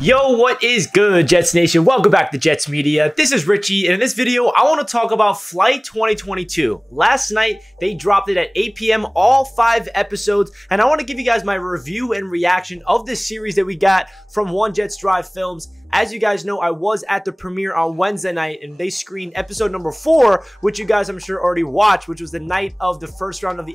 Yo, what is good, Jets Nation? Welcome back to Jets Media. This is Richie, and in this video, I want to talk about Flight 2022. Last night, they dropped it at 8 p.m., all five episodes, and I want to give you guys my review and reaction of this series that we got from One Jets Drive Films. As you guys know, I was at the premiere on Wednesday night and they screened episode number four, which you guys I'm sure already watched, which was the night of the first round of the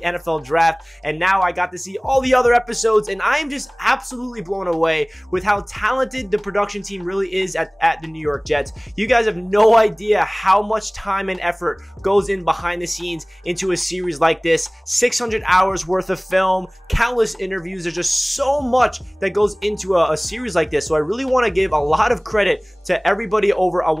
NFL draft. And now I got to see all the other episodes and I am just absolutely blown away with how talented the production team really is at, at the New York Jets. You guys have no idea how much time and effort goes in behind the scenes into a series like this. 600 hours worth of film, countless interviews. There's just so much that goes into a, a series like this. So I really want to give a lot lot of credit to everybody over on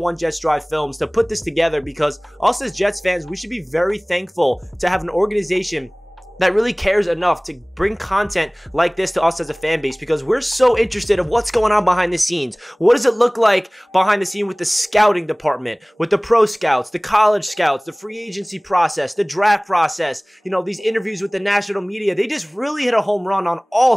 One Jets Drive Films to put this together because us as Jets fans, we should be very thankful to have an organization that really cares enough to bring content like this to us as a fan base because we're so interested of what's going on behind the scenes. What does it look like behind the scene with the scouting department, with the pro scouts, the college scouts, the free agency process, the draft process, you know, these interviews with the national media. They just really hit a home run on all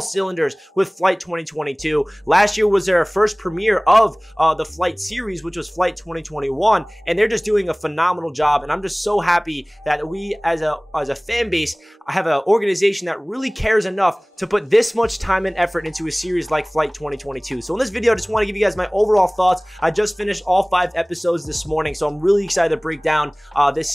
cylinders with Flight 2022. Last year was their first premiere of uh, the Flight series, which was Flight 2021, and they're just doing a phenomenal job. And I'm just so happy that we as a as a fan base have an organization that really cares enough to put this much time and effort into a series like Flight 2022. So in this video, I just want to give you guys my overall thoughts. I just finished all five episodes this morning, so I'm really excited to break down uh, this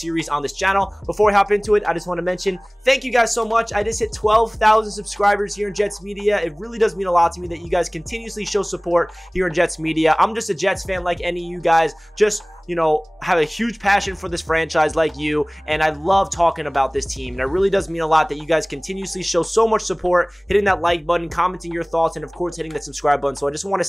series on this channel. Before I hop into it, I just want to mention, thank you guys so much. I just hit 12,000 subscribers here in Jets Media. It really does mean a lot to me that you guys continuously show support here in Jets Media. I'm just a Jets fan like any of you guys, just you know, have a huge passion for this franchise like you, and I love talking about this team. And it really does mean a lot that you guys continuously show so much support, hitting that like button, commenting your thoughts, and of course, hitting that subscribe button. So I just want to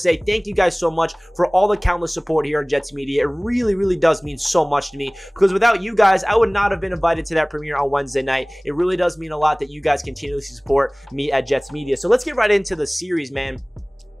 say thank you guys so much for all the countless support here on Jets Media. It really, really does mean so much to me because without you guys, I would not have been invited to that premiere on Wednesday night. It really does mean a lot that you guys continuously support me at Jets Media. So let's get right into the series, man.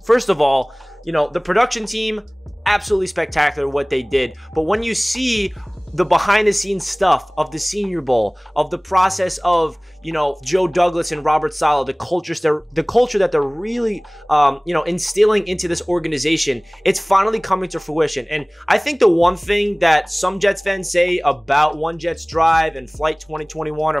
First of all, you know, the production team, absolutely spectacular what they did. But when you see the behind the scenes stuff of the Senior Bowl, of the process of you know Joe Douglas and Robert Saleh, the cultures they're the culture that they're really um, you know instilling into this organization, it's finally coming to fruition. And I think the one thing that some Jets fans say about One Jets Drive and Flight 2021 or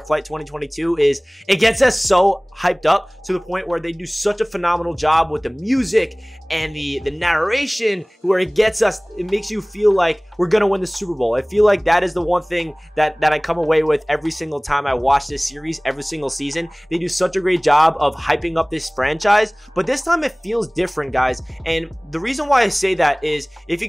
Flight 2022 is it gets us so hyped up to the point where they do such a phenomenal job with the music and the the narration where it gets us it makes you feel like we're gonna win the Super Bowl. I feel like that is the one thing that that I come away with every single time I watch this series every single season. They do such a great job of hyping up this franchise, but this time it feels different, guys. And the reason why I say that is if you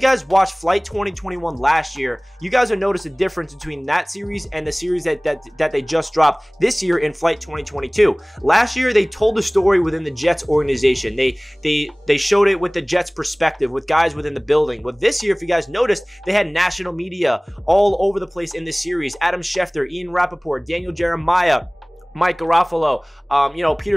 guys watched Flight 2021 last year, you guys will notice a difference between that series and the series that, that, that they just dropped this year in Flight 2022. Last year, they told the story within the Jets organization. They they they showed it with the Jets perspective, with guys within the building. With this year, if you guys noticed, they had national media all over the place in this series. Adam Schefter, Ian Rapoport, Daniel Jeremiah, Mike Garafolo, um, you know, Peter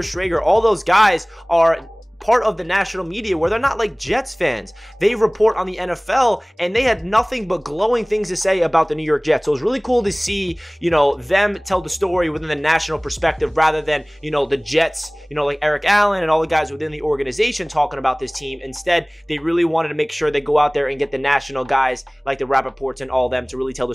Schrager, all those guys are part of the national media where they're not like Jets fans. They report on the NFL and they had nothing but glowing things to say about the New York Jets. So it was really cool to see, you know, them tell the story within the national perspective rather than, you know, the Jets, you know, like Eric Allen and all the guys within the organization talking about this team. Instead, they really wanted to make sure they go out there and get the national guys like the Rapoports and all them to really tell the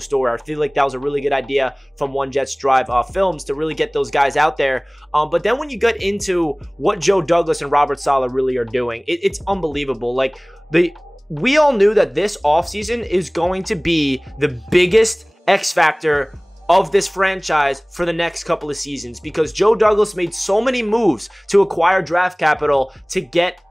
story. I feel like that was a really good idea from One Jets Drive uh, Films to really get those guys out there. Um, but then when you get into what Joe Douglas and Robert Saleh really are doing. It, it's unbelievable. Like the we all knew that this offseason is going to be the biggest X factor of this franchise for the next couple of seasons because Joe Douglas made so many moves to acquire draft capital to get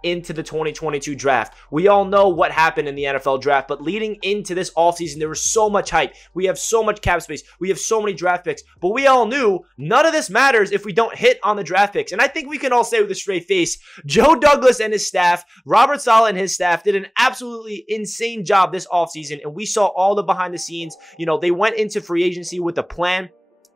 into the 2022 draft. We all know what happened in the NFL draft, but leading into this offseason, there was so much hype. We have so much cap space. We have so many draft picks, but we all knew none of this matters if we don't hit on the draft picks. And I think we can all say with a straight face, Joe Douglas and his staff, Robert Saleh and his staff did an absolutely insane job this offseason. And we saw all the behind the scenes. You know, they went into free agency with a plan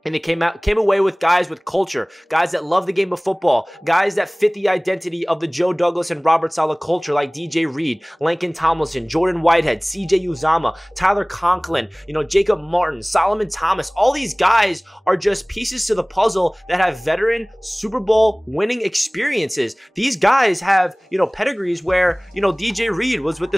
and they came out came away with guys with culture, guys that love the game of football, guys that fit the identity of the Joe Douglas and Robert Saleh culture, like DJ Reed, Laken Tomlinson, Jordan Whitehead, CJ Uzomah, Tyler Conklin, you know, Jacob Martin, Solomon Thomas. All these guys are just pieces to the puzzle that have veteran Super Bowl winning experiences. These guys have, you know, pedigrees where, you know, DJ Reed was with the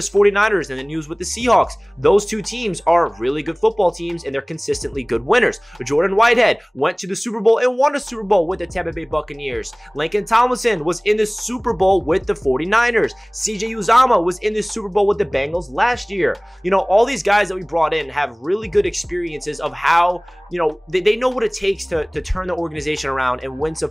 49ers and then he was with the Seahawks. Those two teams are really good football teams and they're consistently good winners. Jordan Whitehead Whitehead went to the Super Bowl and won a Super Bowl with the Tampa Bay Buccaneers. Laken Tomlinson was in the Super Bowl with the 49ers. CJ Uzomah was in the Super Bowl with the Bengals last year. You know, all these guys that we brought in have really good experiences of how, you know, they, they know what it takes to, to turn the organization around and win some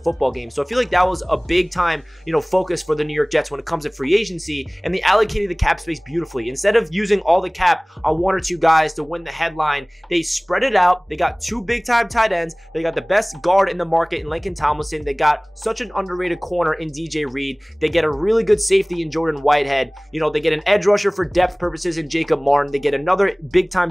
football games. So I feel like that was a big time, you know, focus for the New York Jets when it comes to free agency and they allocated the cap space beautifully. Instead of using all the cap on one or two guys to win the headline, they spread it out. They got two big time tight ends. They got the best guard in the market in Laken Tomlinson. They got such an underrated corner in DJ Reed. They get a really good safety in Jordan Whitehead. You know, they get an edge rusher for depth purposes in Jacob Martin. They get another big time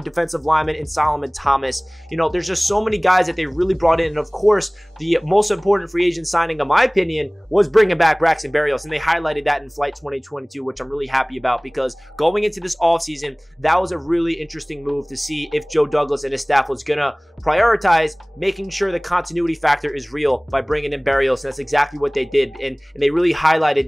defensive lineman in Solomon Thomas. You know, there's just so many guys that they really brought in. And of course, the most important free agent signing, in my opinion, was bringing back Braxton Berrios. And they highlighted that in Flight 2022, which I'm really happy about because going into this offseason, that was a really interesting move to see if Joe Douglas and his staff was going to prioritize making sure the continuity factor is real by bringing in Berrios. And that's exactly what they did. And, and they really highlighted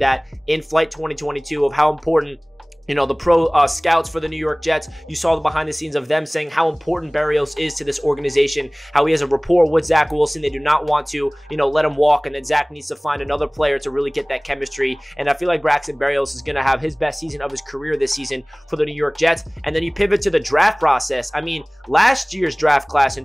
that in Flight 2022 of how important you know, the pro uh, scouts for the New York Jets. You saw the behind the scenes of them saying how important Berrios is to this organization, how he has a rapport with Zach Wilson. They do not want to, you know, let him walk, and then Zach needs to find another player to really get that chemistry. And I feel like Braxton Berrios is going to have his best season of his career this season for the New York Jets. And then you pivot to the draft process. I mean, last year's draft class in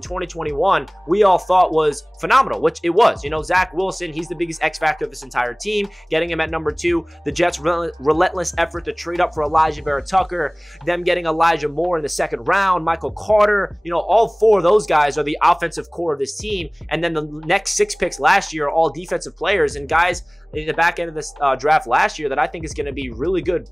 2021, we all thought was phenomenal, which it was. You know, Zach Wilson, he's the biggest X factor of this entire team. Getting him at number two, the Jets' relentless effort to trade up for a Alijah Vera-Tucker, them getting Elijah Moore in the second round, Michael Carter, you know, all four of those guys are the offensive core of this team. And then the next six picks last year are all defensive players and guys in the back end of this uh, draft last year that I think is going to be really good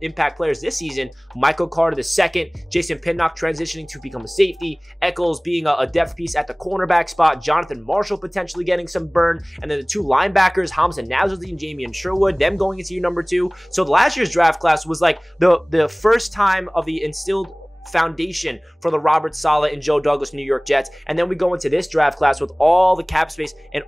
impact players this season. Michael Carter the second, Jason Pinnock transitioning to become a safety, Echols being a, a depth piece at the cornerback spot, Jonathan Marshall potentially getting some burn, and then the two linebackers, Hamsah Nasirildeen and Jamien Sherwood, them going into your number two. So last year's draft class was like the, the first time of the instilled foundation for the Robert Saleh and Joe Douglas New York Jets. And then we go into this draft class with all the cap space and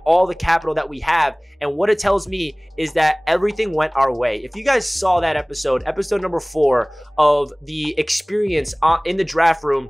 all the capital that we have. And what it tells me is that everything went our way. If you guys saw that episode, episode number four of the experience in the draft room,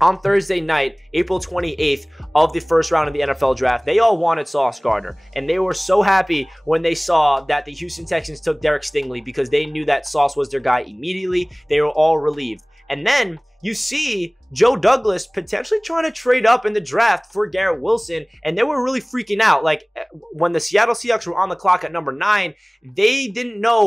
on Thursday night, April 28th of the first round of the NFL draft, they all wanted Sauce Gardner. And they were so happy when they saw that the Houston Texans took Derek Stingley because they knew that Sauce was their guy immediately. They were all relieved. And then you see Joe Douglas potentially trying to trade up in the draft for Garrett Wilson, and they were really freaking out. Like eh, when the Seattle Seahawks were on the clock at number nine, they didn't know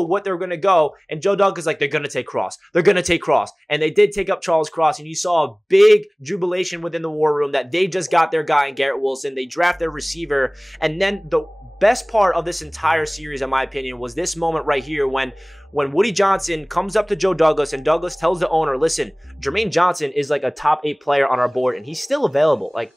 what they were going to go. And Joe Douglas like, they're going to take Cross. They're going to take Cross. And they did take up Charles Cross, and you saw a big jubilation within the war room that they just got their guy in Garrett Wilson. They draft their receiver, and then the best part of this entire series, in my opinion, was this moment right here when when Woody Johnson comes up to Joe Douglas and Douglas tells the owner, listen, Jermaine Johnson is like a top eight player on our board and he's still available. Like,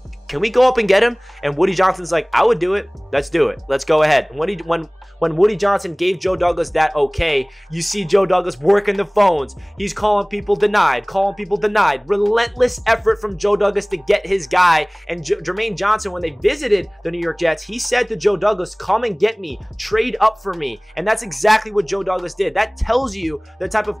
can we go up and get him? And Woody Johnson's like, I would do it. Let's do it. Let's go ahead. When he, when when Woody Johnson gave Joe Douglas that okay, you see Joe Douglas working the phones. He's calling people denied, calling people denied. Relentless effort from Joe Douglas to get his guy. And J Jermaine Johnson, when they visited the New York Jets, he said to Joe Douglas, come and get me, trade up for me. And that's exactly what Joe Douglas did. That tells you the type of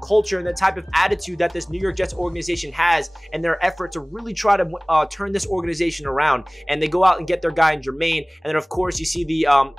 culture and the type of attitude that this New York Jets organization has and their effort to really try to uh, turn this organization around. And they go out and get their guy in Jermaine. And then, of course, you see the um,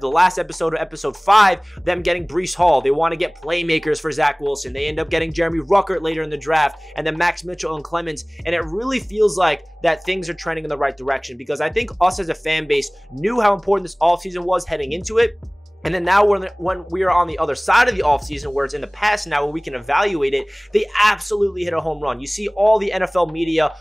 the last episode of episode five, them getting Breece Hall. They want to get playmakers for Zach Wilson. They end up getting Jeremy Ruckert later in the draft, and then Max Mitchell and Clemons. And it really feels like that things are trending in the right direction because I think us as a fan base knew how important this offseason was heading into it. And then now when, when we are on the other side of the offseason, where it's in the past now where we can evaluate it, they absolutely hit a home run. You see all the NFL media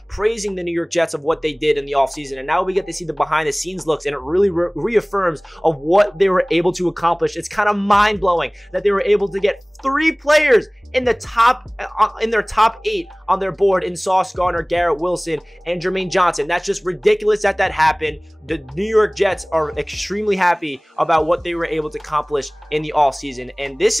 praising the New York Jets of what they did in the offseason. And now we get to see the behind the scenes looks, and it really re reaffirms of what they were able to accomplish. It's kind of mind blowing that they were able to get three players in the top uh, in their top eight on their board in Sauce Gardner, Garrett Wilson, and Jermaine Johnson. That's just ridiculous that that happened. The New York Jets are extremely happy about what they were able to accomplish in the offseason. And this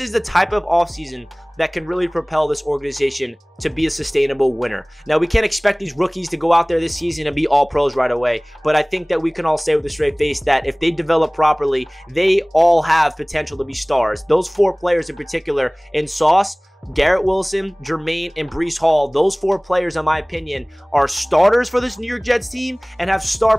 is the type of offseason that can really propel this organization to be a sustainable winner. Now, we can't expect these rookies to go out there this season and be all pros right away, but I think that we can all say with a straight face that if they develop properly, they all have potential to be stars. Those four players in particular in Sauce, Garrett Wilson, Jermaine, and Breece Hall, those four players, in my opinion, are starters for this New York Jets team and have star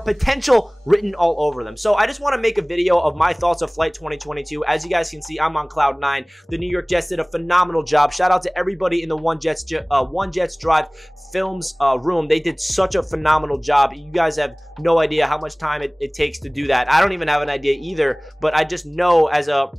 potential written all over them. So I just want to make a video of my thoughts of Flight 2022. As you guys can see, I'm on cloud nine. The New York Jets did a phenomenal job. Shout out to everybody in the One Jets uh, One Jets Drive Films uh, room. They did such a phenomenal job. You guys have no idea how much time it, it takes to do that. I don't even have an idea either, but I just know as a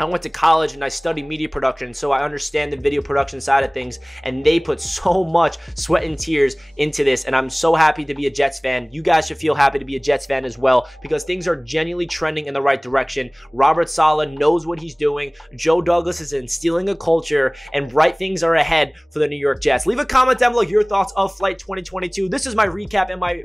I went to college and I studied media production, so I understand the video production side of things. And they put so much sweat and tears into this. And I'm so happy to be a Jets fan. You guys should feel happy to be a Jets fan as well because things are genuinely trending in the right direction. Robert Saleh knows what he's doing. Joe Douglas is instilling a culture, and bright things are ahead for the New York Jets. Leave a comment down below your thoughts of Flight 2022. This is my recap and my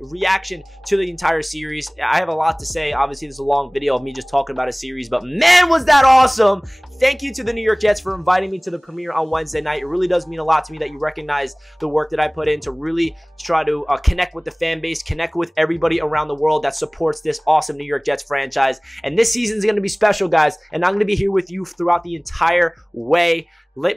reaction to the entire series. I have a lot to say. Obviously, this is a long video of me just talking about a series, but man, was that awesome! Awesome. Thank you to the New York Jets for inviting me to the premiere on Wednesday night. It really does mean a lot to me that you recognize the work that I put in to really try to uh, connect with the fan base, connect with everybody around the world that supports this awesome New York Jets franchise. And this season is going to be special, guys. And I'm going to be here with you throughout the entire way. Let,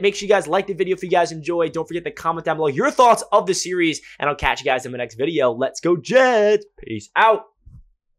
make sure you guys like the video if you guys enjoy. Don't forget to comment down below your thoughts of the series. And I'll catch you guys in the next video. Let's go, Jets. Peace out.